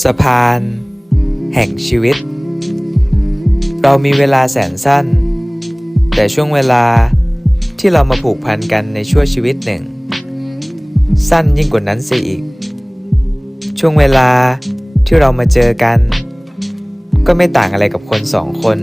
สะพาน แห่งชีวิต เรามีเวลาแสนสั้น แต่ช่วงเวลาที่เรามาผูกพันกันในชั่วชีวิตหนึ่ง สั้นยิ่งกว่านั้นเสียอีก ช่วงเวลาที่เรามาเจอกัน ก็ไม่ต่างอะไรกับคนสองคน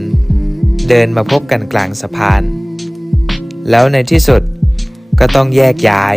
เดินมาพบกันกลางสะพาน แล้วในที่สุดก็ต้องแยกย้าย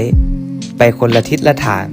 ไปคนละทิศละทาง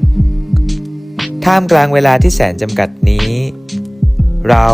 ท่ามกลางเวลาที่แสนจำกัดนี้ เรา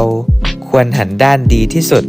ควรหันด้านดีที่สุด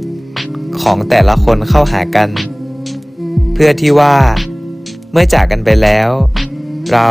ของแต่ละคนเข้าหากัน เพื่อที่ว่า เมื่อจากกันไปแล้ว เรา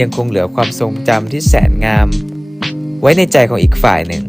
ยังคงเหลือความทรงจำที่แสนงาม ไว้ในใจของอีกฝ่ายหนึ่ง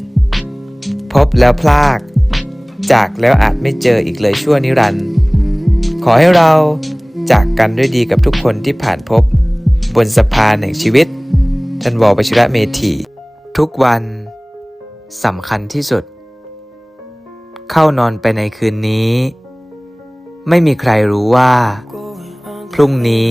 พบแล้วพลาก จากแล้วอาจไม่เจออีกเลยชั่วนิรันดร์ขอให้เราจากกันด้วยดีกับทุกคนที่ผ่านพบ บนสะพานแห่งชีวิต ท่านวปชิระเมธีทุกวันสำคัญที่สุด เข้านอนไปในคืนนี้ ไม่มีใครรู้ว่า พรุ่งนี้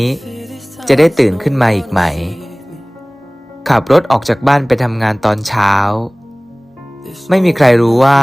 จะได้ตื่นขึ้นมาอีกไหม ขับรถออกจากบ้านไปทำงานตอนเช้า ไม่มีใครรู้ว่า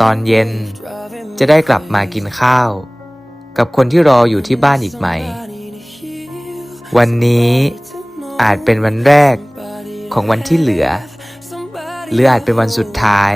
ตอนเย็นจะได้กลับมากินข้าว กับคนที่รออยู่ที่บ้านอีกไหม วันนี้ อาจเป็นวันแรกของวันที่เหลือ หรืออาจเป็นวันสุดท้าย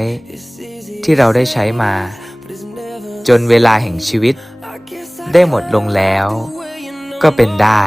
ที่เราได้ใช้มา จนเวลาแห่งชีวิต ได้หมดลงแล้ว ก็เป็นได้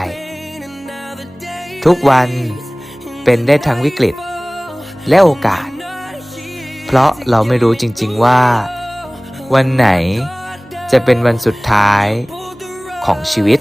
ทุกวันเป็นได้ทั้งวิกฤต และโอกาส เพราะเราไม่รู้จริง ๆว่า วันไหนจะเป็นวันสุดท้ายของชีวิต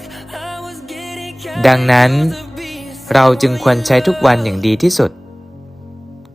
ดังนั้น เราจึงควรใช้ทุกวันอย่างดีที่สุด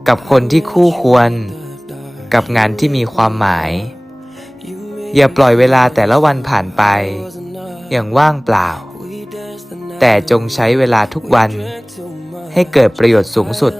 กับคนที่คู่ควร กับงานที่มีความหมาย อย่าปล่อยเวลาแต่ละวันผ่านไป อย่างว่างเปล่า แต่จงใช้เวลาทุกวัน ให้เกิดประโยชน์สูงสุด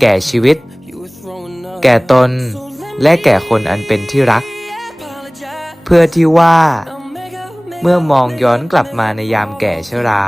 แก่ชีวิต แก่ตน และแก่คนอันเป็นที่รัก เพื่อที่ว่า เมื่อมองย้อนกลับมาในยามแก่ชรา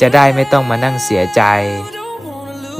จะได้ไม่ต้องมานั่งเสียใจ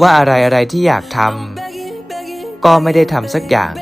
ว่าอะไรอะไรที่อยากทำก็ไม่ได้ทำสักอย่าง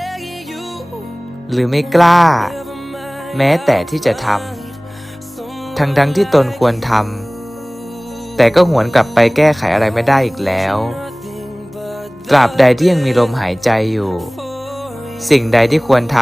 หรือไม่กล้า แม้แต่ที่จะทำทั้งทั้งที่ตนควรทำแต่ก็หวนกลับไปแก้ไขอะไรไม่ได้อีกแล้ว ตราบใดที่ยังมีลมหายใจอยู่ สิ่งใดที่ควรท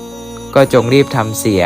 ำก็จงรีบทำเสีย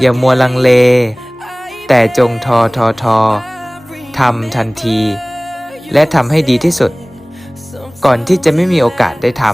อย่ามัวลังเล แต่จงทอทอทอ ทำทันที และทำให้ดีที่สุด ก่อนที่จะไม่มีโอกาสได้ท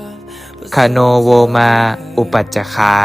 ำคาโนโวมา อุปัจจคา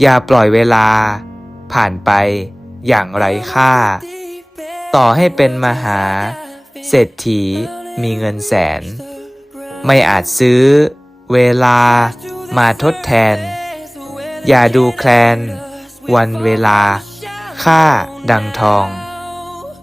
อย่าปล่อยเวลา ผ่านไปอย่างไร้ค่า ต่อให้เป็นมหา เศรษฐีมีเงินแสน ไม่อาจซื้อ เวลามาทดแทน อย่าดูแคลน วันเวลา ค่าดังทอง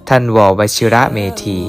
ท่านววชิระเมธี